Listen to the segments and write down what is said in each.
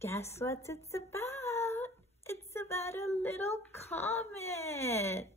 Guess what it's about? It's about a little comet.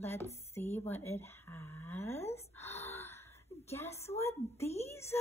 Let's see what it has. Guess what these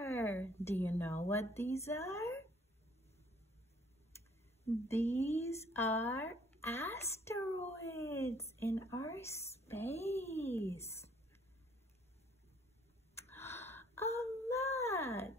are? Do you know what these are? These are asteroids in our space. Oh, look.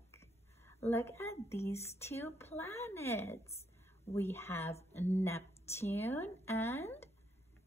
Look at these two planets. We have Neptune and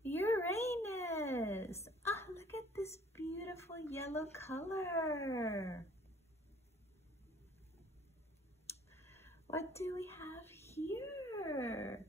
Uranus. Ah, oh, look at this beautiful yellow color. What do we have here?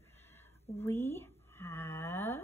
We have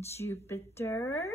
Jupiter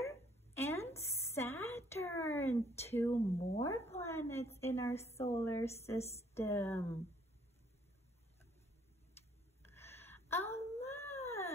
and Saturn, two more planets in our solar system. Oh,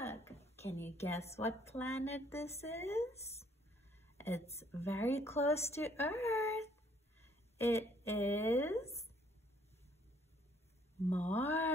look! Can you guess what planet this is? It's very close to Earth. It is Mars.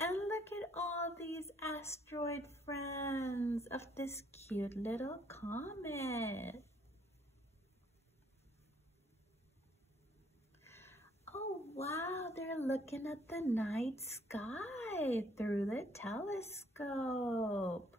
And look at all these asteroid friends of this cute little comet. Oh, wow, they're looking at the night sky through the telescope.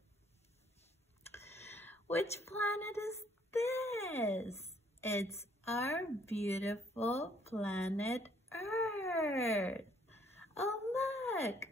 Which planet is this? It's our beautiful planet Earth. Oh, look,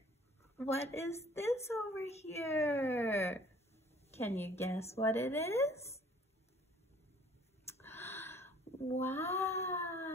what is this over here? Can you guess what it is? Wow!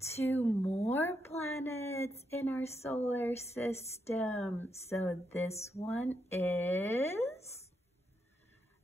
Two more planets in our solar system. So this one is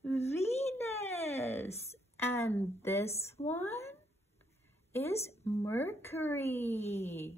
Venus. And this one is Mercury.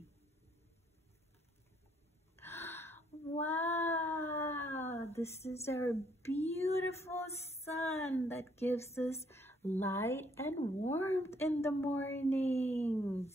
Wow, this is our beautiful sun that gives us light and warmth in the mornings.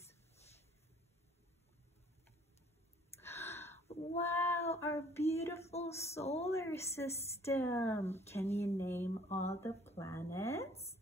Wow, our beautiful solar system. Can you name all the planets?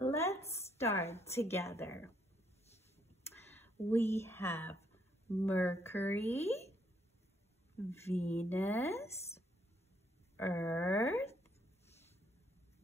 Let's start together. We have Mercury, Venus, Earth,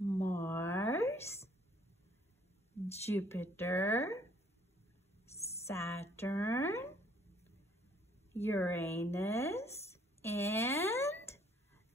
Mars, Jupiter, Saturn, Uranus, and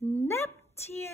Neptune.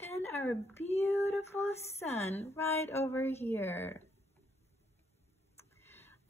And our beautiful sun right over here.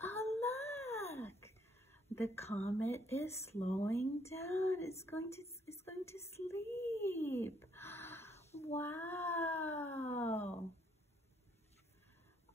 Oh, the comet is slowing down. It's going to it's going to sleep. Wow.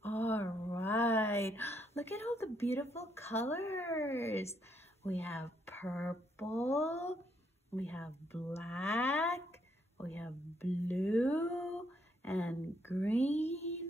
All right. Look at all the beautiful colors. We have purple, we have black, we have blue and green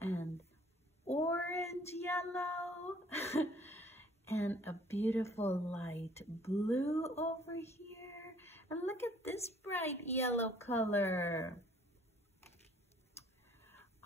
and orange yellow. and a beautiful light blue over here. And look at this bright yellow color.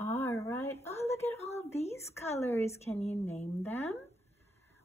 All right. Oh, look at all these colors. Can you name them?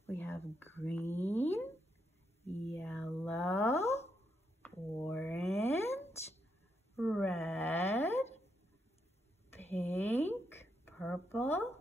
We have green, yellow, orange, red, pink, purple,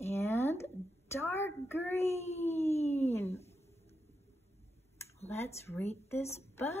and dark green. Read this book.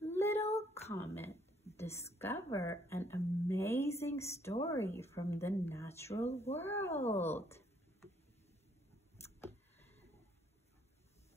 Little Comet, discover an amazing story from the natural world.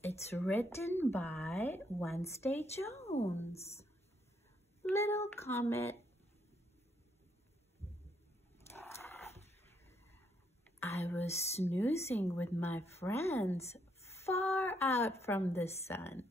It's written by Wednesday Jones. Little Comet I was snoozing with my friends far out from the sun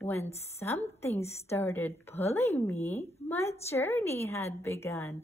When something started pulling me, my journey had begun.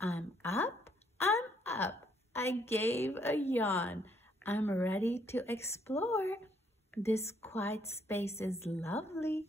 I'm up, I'm up. I gave a yawn. I'm ready to explore. This quiet space is lovely,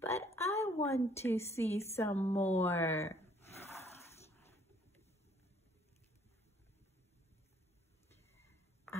but I want to see some more.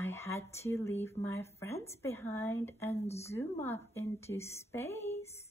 I had to leave my friends behind and zoom off into space.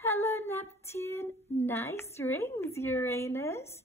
Hello, Neptune. Nice rings, Uranus.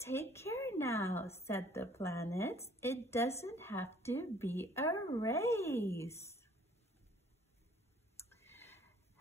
Take care now, said the planets. It doesn't have to be a race.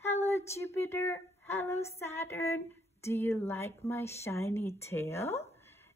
Hello, Jupiter. Hello, Saturn. Do you like my shiny tail?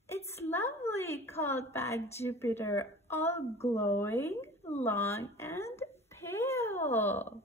It's lovely, called back Jupiter, all glowing, long, and pale.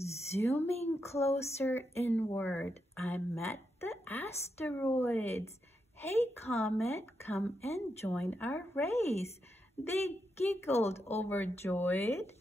Zooming closer inward, I met the asteroids. Hey, Comet, come and join our race. They giggled overjoyed.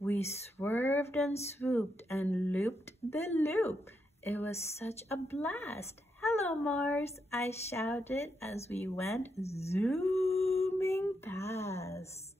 We swerved and swooped and looped the loop. It was such a blast. Hello, Mars, I shouted as we went zooming past.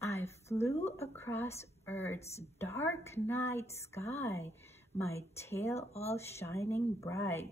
I flew across Earth's dark night sky, my tail all shining bright,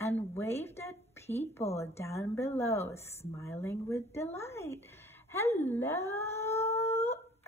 and waved at people down below, smiling with delight. Hello,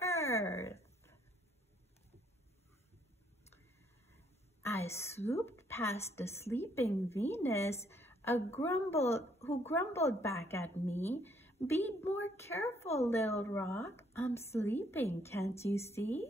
Earth. I swooped past the sleeping Venus, a grumbled, who grumbled back at me, Be more careful, little rock. I'm sleeping, can't you see?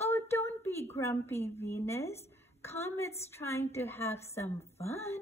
Oh, don't be grumpy, Venus. Comet's trying to have some fun.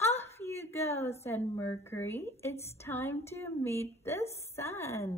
Off you go, said Mercury. It's time to meet the sun.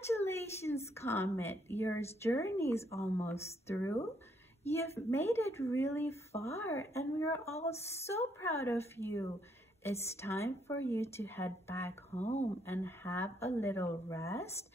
Congratulations, Comet. Your journey's almost through. You've made it really far and we're all so proud of you. It's time for you to head back home and have a little rest.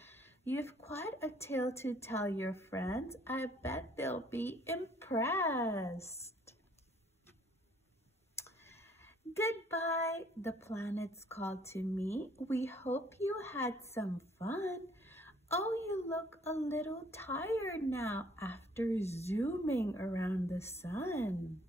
You've quite a tale to tell your friends. I bet they'll be impressed. Goodbye, the planets called to me. We hope you had some fun. Oh, you look a little tired now after zooming around the sun.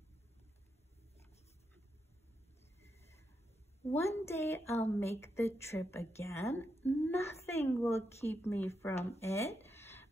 One day I'll make the trip again. Nothing will keep me from it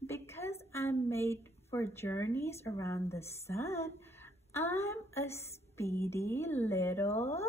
because I'm made for journeys around the sun. I'm a speedy little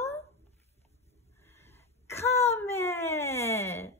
comet.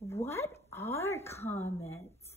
What are comets?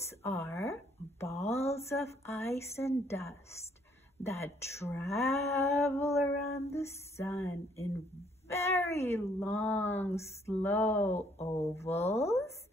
Comets are balls of ice and dust that travel around the sun in very long, slow ovals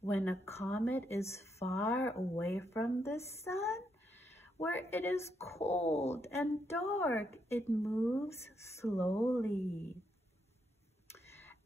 when a comet is far away from the sun, where it is cold and dark, it moves slowly.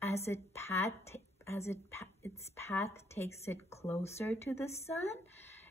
As it path, as it its path takes it closer to the sun,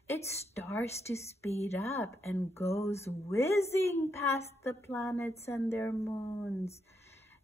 it starts to speed up and goes whizzing past the planets and their moons.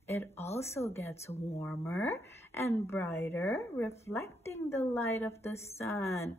It also gets warmer and brighter, reflecting the light of the sun,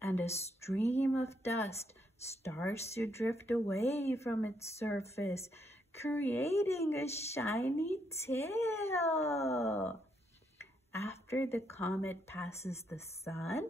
and a stream of dust starts to drift away from its surface, creating a shiny tail. After the comet passes the sun,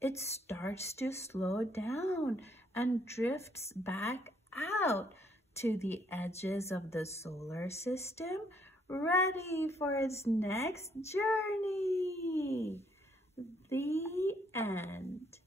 it starts to slow down and drifts back out to the edges of the solar system ready for its next journey. The end.